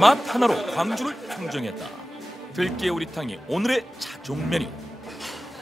맛 하나로 광주를 평정했다. 들깨 오리탕이 오늘의 자종 메뉴.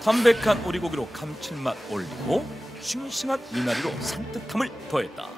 담백한 오리고기로 감칠맛 올리고 싱싱한 미나리로 산뜻함을 더했다.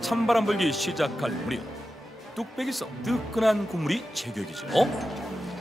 찬바람 불기 시작할 무렵 뚝배기서 뜨끈한 국물이 제격이죠.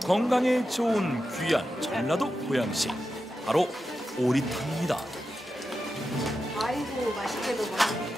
건강에 좋은 귀한 전라도 보양식 바로 오리탕입니다. 아이고 맛있게도 먹네.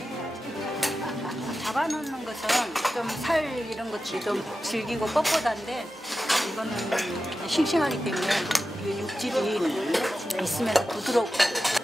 잡아놓는 것은 좀 살 이런 것들이 좀 질기고 뻣뻣한데 이거는 싱싱하기 때문에 이 육질이 있으면 부드럽고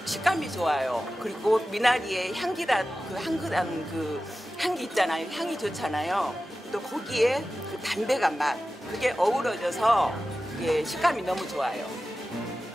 식감이 좋아요. 그리고 미나리의 향기라 그 향긋한 그 향기 있잖아요. 향이 좋잖아요. 또 고기에 그 담백한 맛 그게 어우러져서 이게 식감이 너무 좋아요.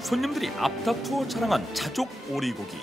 손님들이 앞다투어 자랑한 자족 오리고기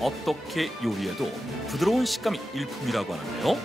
어떻게 요리해도 부드러운 식감이 일품이라고 하는데요.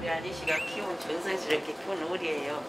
우리 아저씨가 키운 정성스럽게 키운 오리예요.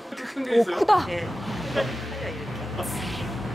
오 크다. 네.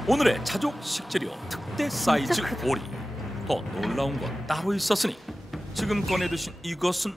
오늘의 자족 식재료 특대 사이즈 오리 더 놀라운 건 따로 있었으니 지금 꺼내 드신 이것은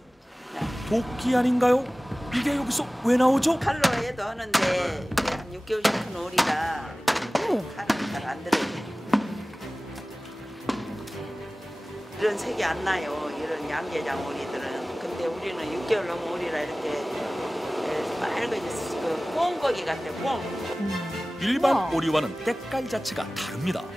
도끼 아닌가요? 이게 여기서 왜 나오죠? 칼로 해도 하는데 한 6개월 큰 오리라 칼은 잘안 들어요. 이런 색이 안 나요. 이런 양계장 오리들은. 근데 우리는 6개월 넘은 오리라 이렇게 예, 빨개졌어. 그 꽁거기 같아, 꽁. 일반 우와. 오리와는 때깔 자체가 다릅니다.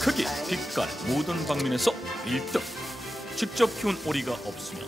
크기, 빛깔 모든 방면에서 1등. 직접 키운 오리가 없으면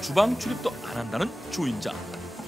주방 출입도 안 한다는 주인장.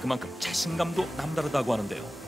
그만큼 자신감도 남다르다고 하는데요.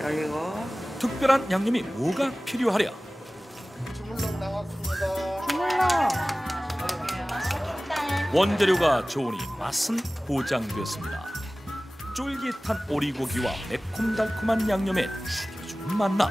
열리고. 특별한 양념이 뭐가 필요하랴? 주물러. 원재료가 좋으니 맛은 보장됐습니다. 쫄깃한 오리고기와 매콤달콤한 양념에 죽여주는 맛남.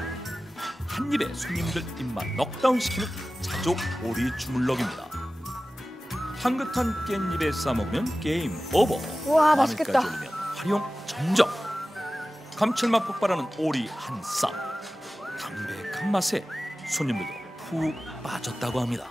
한 입에 손님들 입맛 넉다운 시키는 자족 오리 주물럭입니다. 향긋한 깻잎에 싸먹으면 게임 오버. 마늘까지 맛있겠다. 활용 점정. 감칠맛 폭발하는 오리 한 쌈. 담백한 맛에 손님들도 푹 빠졌다고 합니다.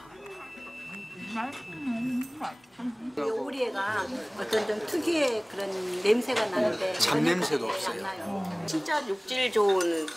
이 오리가 어떤 좀 특유의 그런 냄새가 나는데 잡냄새도 전혀 없어요. 안 나요. 진짜 육질 좋은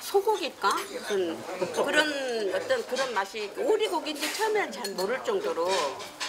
소고기일까? 무슨 그런 어떤 그런 맛이 오리고기인지 처음에는 잘 모를 정도로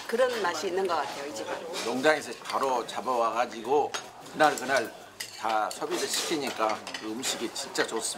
그런 맛이 있는 것 같아요 이 집은. 농장에서 바로 잡아와 가지고 그날 그날 다 소비를 시키니까 그 음식이 진짜 좋습니다.